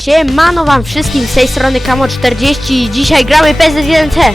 Siemano wam wszystkim z tej strony Kamo40 i dzisiaj gramy PZ1C. Eee,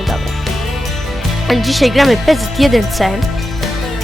dobra. Dzisiaj gramy PZ1C.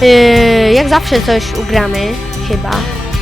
Eee, jak zawsze coś ugramy, chyba.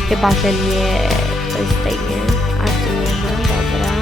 Chyba, że mnie ktoś zdejmie. A ty nie ma, dobra.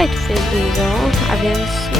Lightów jest dużo, a więc no,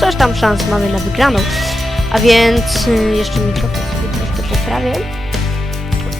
coś tam szans mamy na wygraną. A więc y, jeszcze mikrofon sobie troszkę poprawię.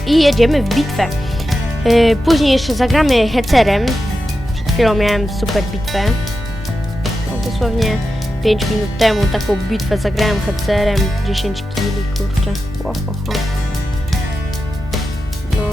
I jedziemy w bitwę. Yy, Później jeszcze zagramy hecerem. Przed chwilą miałem super bitwę. No, dosłownie 5 minut temu taką bitwę zagrałem hecerem. 10 kili, kurczę. Ohoho. No,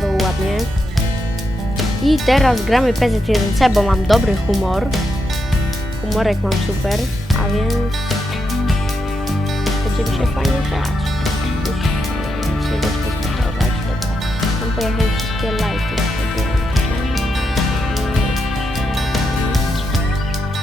było ładnie. I teraz gramy PZ1C, bo mam dobry humor. Humorek mam super, a więc będzie mi się fajnie grać. Już muszę go testować. Dobra. Tam pojawią lighty.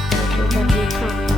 Takie bardziej kampa.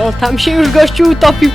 O, tam się już gościu utopił.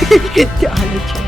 Ale cię.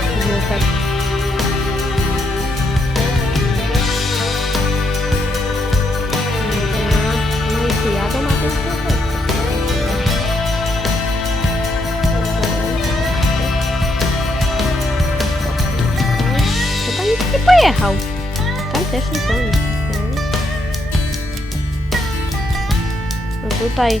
No tutaj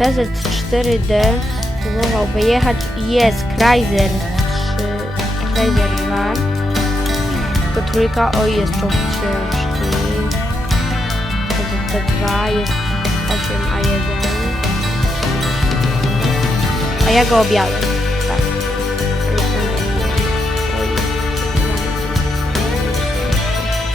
PZ4D próbował wyjechać i jest Chrysler 3, Chrysler 2. Tylko trójka, oj jest czołg ciężki. PZP2 jest 8A1. A ja go objadłem.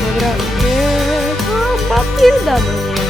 Dobra, nie. O, Matylda, no nie.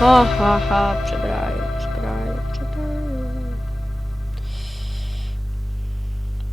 Ha, ha, ha, przegrają, przegrają, przegrają.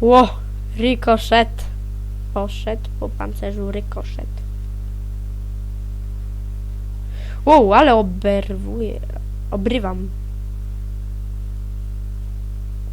Ło, rykoszet. Poszedł po pancerzu rykoszet. Wow, ale oberwuję. Obrywam.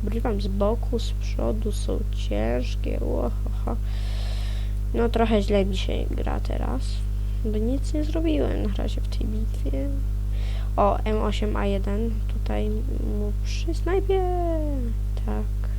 Obrywam z boku, z przodu, są ciężkie. Łohoho. No trochę źle się gra teraz. Bo nic nie zrobiłem na razie w tej bitwie. O, M8A1 tutaj mu przy snajpie. Tak.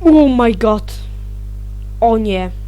Oh my god. O nie.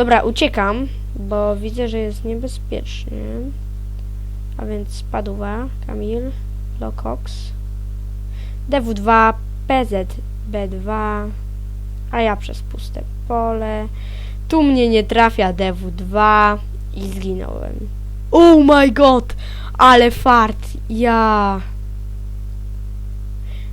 Dobra, uciekam, bo widzę, że jest niebezpiecznie. A więc spadła Kamil, Locox, DW2, PZ, B2, a ja przez puste pole. Tu mnie nie trafia DW2 i zginąłem. Oh my god! Ale fart! Ja!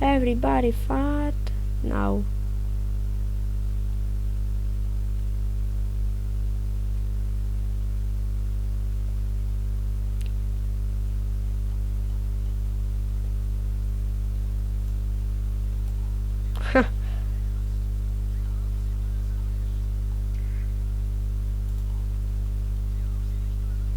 Everybody fart now.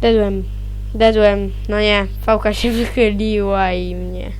Dedłem. Dedłem. No nie, fałka się wychyliła i mnie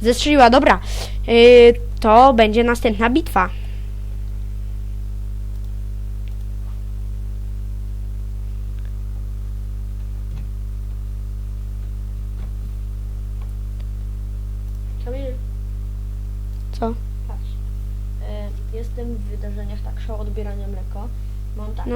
zestrzeliła. Dobra, yy, to będzie następna bitwa.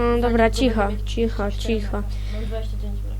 No dobra, cicho, cicho, 24 cicho. mleka. Mam 29 mlek.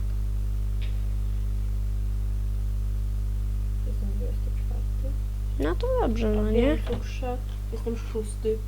Jestem 24. No to dobrze, no nie? cukrze jestem szósty.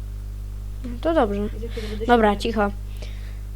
No to dobrze. I za chwilę będę Dobra, siódmy. cicho.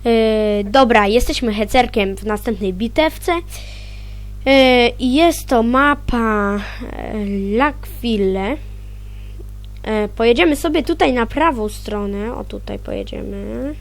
Yy, dobra, jesteśmy hecerkiem w następnej bitewce. Yy, I jest to mapa yy, Lakville. Yy, pojedziemy sobie tutaj na prawą stronę. O, tutaj pojedziemy.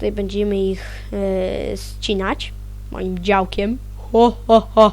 Tutaj będziemy ich yy, ścinać. Moim działkiem. Ho, ho, ho.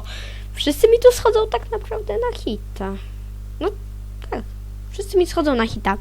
Wszyscy mi tu schodzą tak naprawdę na hita. No tak. Wszyscy mi schodzą na hita.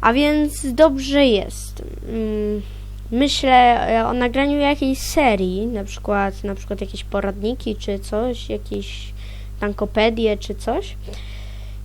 A więc dobrze jest. Mm, Myślę e, o nagraniu jakiejś serii, na przykład, na przykład jakieś poradniki czy coś, jakieś tankopedie czy coś.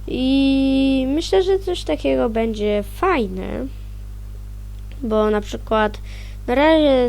I myślę, że coś takiego będzie fajne, bo na przykład na razie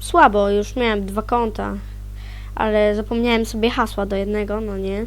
słabo, już miałem dwa konta, ale zapomniałem sobie hasła do jednego, no nie.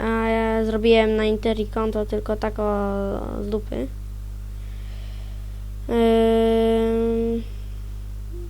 A ja zrobiłem na Interi konto tylko tak o z dupy.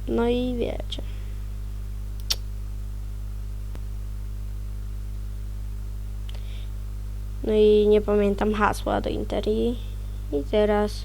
No i wiecie. No i nie pamiętam hasła do Interi. I teraz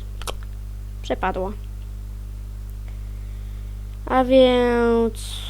przepadło. A więc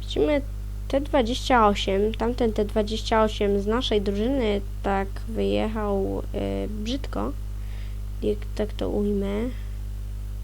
widzimy T28, tamten T28 z naszej drużyny tak wyjechał y, brzydko, jak tak to ujmę,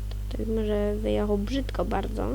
to tak może wyjechał brzydko bardzo,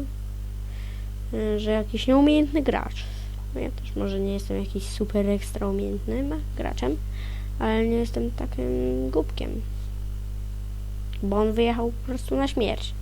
y, że jakiś nieumiejętny gracz. No ja też może nie jestem jakiś super ekstra umiejętnym graczem, ale nie jestem takim głupkiem, bo on wyjechał po prostu na śmierć.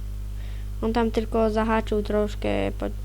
On tam tylko zahaczył troszkę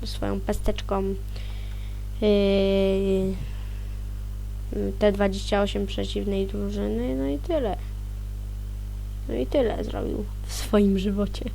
swoją pesteczką Yy, T28 przeciwnej drużyny, no i tyle. No i tyle zrobił w swoim żywocie.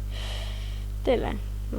Tyle. No.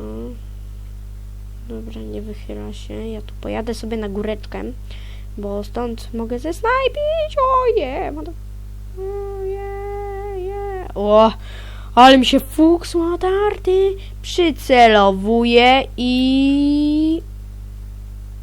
Dobra, nie wychyla się. Ja tu pojadę sobie na góreczkę, bo stąd mogę zesnajpić. O je! O je, je. O! Ale mi się fuks ładarty przycelowuje i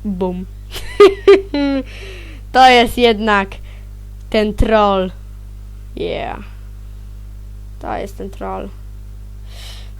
Bum. to jest jednak ten troll. Yeah. To jest ten troll.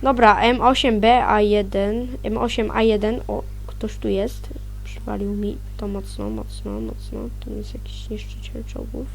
Dobra, M8B1, M8A1, o, ktoś tu jest. Przywalił mi to mocno, mocno, mocno. To jest jakiś niszczyciel czołgów.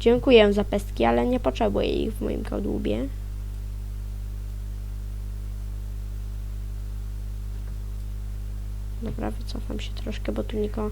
Dziękuję za pestki, ale nie potrzebuję ich w moim kadłubie. Dobra, wycofam się troszkę, bo tu nikogo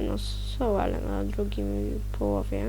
no są, ale na drugim połowie.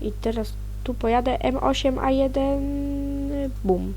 I teraz tu pojadę M8A1 bum.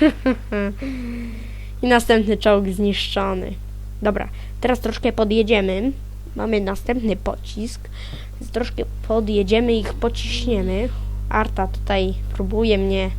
I następny czołg zniszczony. Dobra, teraz troszkę podjedziemy. Mamy następny pocisk. Więc troszkę podjedziemy ich pociśniemy. Arta tutaj próbuje mnie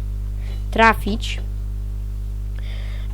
trafić.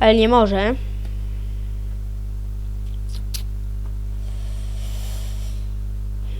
Ale nie może.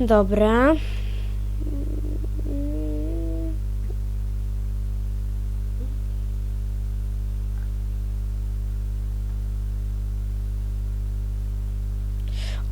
Dobra.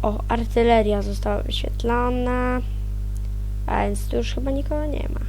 O, artyleria została wyświetlona. A więc tu już chyba nikogo nie ma.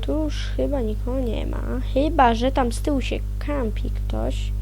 Tu już chyba nikogo nie ma. Chyba, że tam z tyłu się kampi ktoś.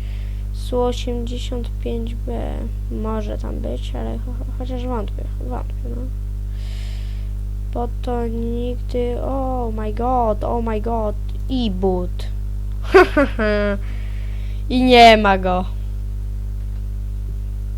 Su-85B może tam być, ale cho chociaż wątpię, wątpię, no. Bo to nigdy... Oh my god, oh my god. I but. I nie ma go.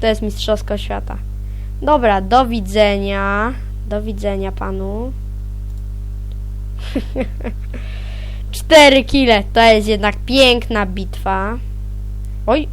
To jest mistrzowsko świata. Dobra, do widzenia. Do widzenia panu. Cztery kile. To jest jednak piękna bitwa. Oj.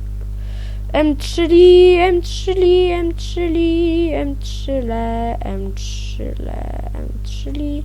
M3 li, M3 li, M3 li, M3 le, M3 le, M3 li.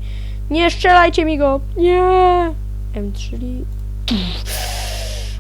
Nie strzelajcie mi go. Nie. M3 li.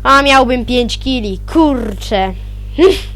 A miałbym 5 kili. Kurczę.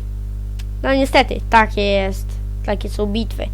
No niestety, takie jest takie są bitwy.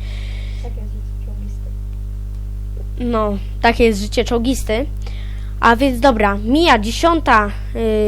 Tak jest czołgisty. No, takie jest życie czołgisty. A więc dobra, mija dziesiąta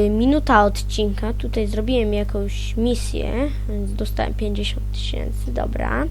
y, minuta odcinka. Tutaj zrobiłem jakąś misję, więc dostałem 50 tysięcy, dobra.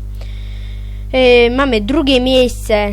Y, mamy drugie miejsce,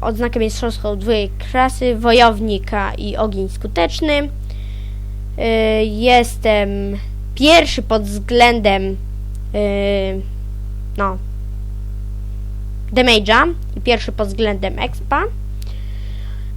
odznakę mistrzowską dwie klasy, wojownika i ogień skuteczny. Y, jestem pierwszy pod względem y, no damage'a i pierwszy pod względem expa.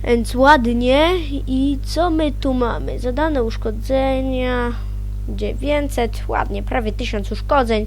Więc ładnie. I co my tu mamy? Zadane uszkodzenia 900, ładnie, prawie 1000 uszkodzeń,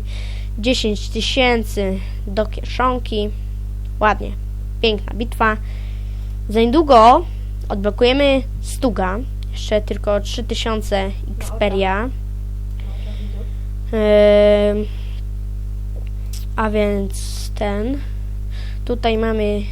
10 tysięcy do kieszonki. Ładnie, piękna bitwa. Za niedługo odblokujemy Stuga. Jeszcze tylko 3000 Xperia. No, to widzów. Ehm, a więc ten. Tutaj mamy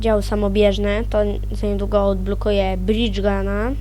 dział samobieżny. To za niedługo odblokuję Bridge. Ehm,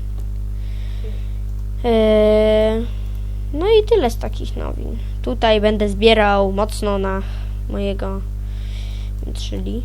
no i tyle z takich nowin. Tutaj będę zbierał mocno na mojego czyli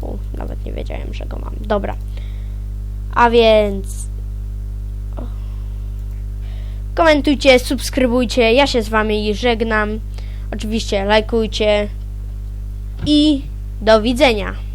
U, nawet nie wiedziałem, że go mam. Dobra. A więc. Komentujcie, subskrybujcie. Ja się z wami żegnam. Oczywiście lajkujcie i do widzenia.